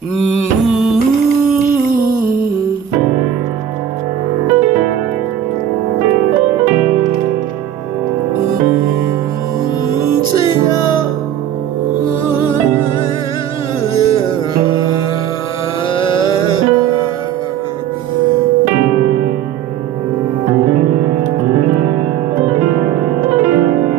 嗯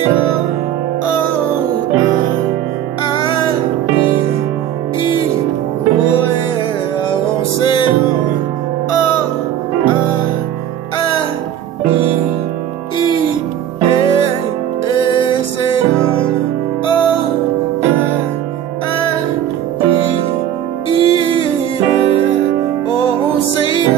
you.